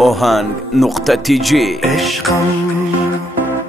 آهنگ نقطه تیجی. عشقم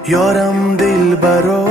یارم دل برا.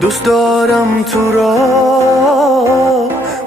دوست دارم تو را.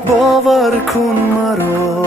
باور کن مرا.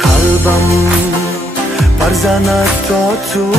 قلبم برزند تا تو.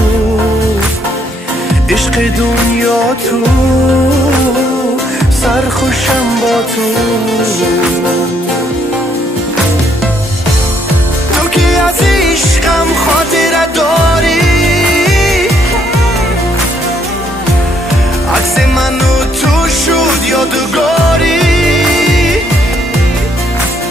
عشق دنیا تو. سرخوشم با تو تو.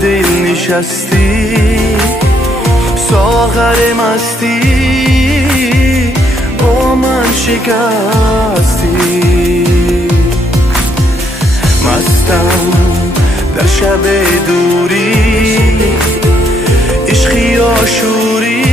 دل نشستی ساغر مستی با من شکستی. مستم در شب دوری عشقی آشوری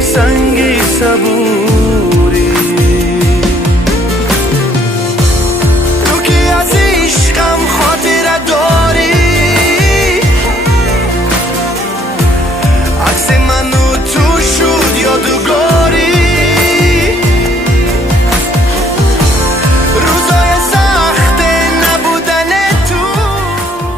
سنگی سبور